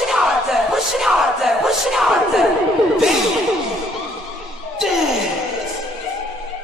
push it harder, push it harder, push it harder.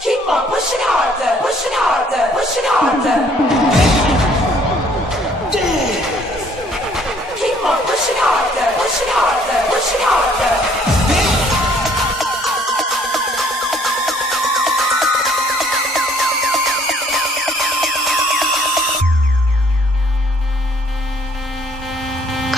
Keep on pushing harder, pushing harder, pushing harder.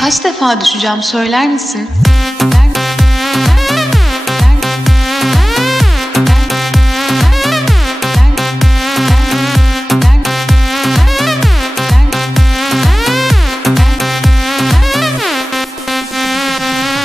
Kaç defa düşeceğim söyler misin?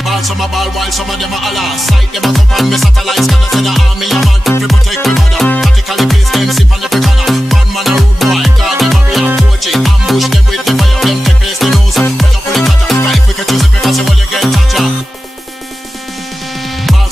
Ball some a ball while some of them a holla Sight them a come on me satellites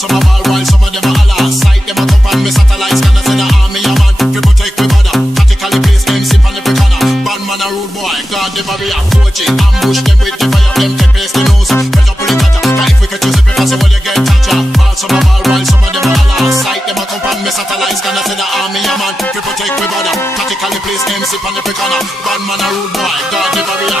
some a ball while some of them a holla. Sight them a come on me satellites Can I send a army a man? We protect we mother Practically place them sip on every corner Bad man a rude boy God them a real coaching Ambush them with the fire Them take place the nose. Better pull it hotter Like if we can choose it because you you get toucher Ball some a ball while some of them a holla. Sight them a come on me satellites Can I send a army a man? We protect we mother Practically place them sip on every corner Bad man a rude boy God them a real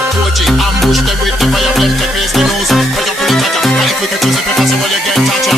coaching Ambush them with the fire Them take place the nose. Better pull it hotter Like if we can choose it because you you get toucher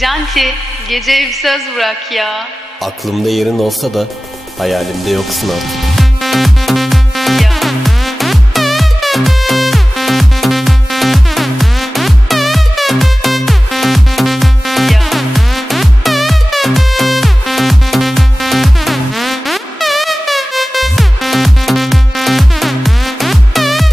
Janti, geceye bir söz bırak ya. Aklımda yerin olsa da hayalimde yoksun artık.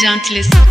gentileza.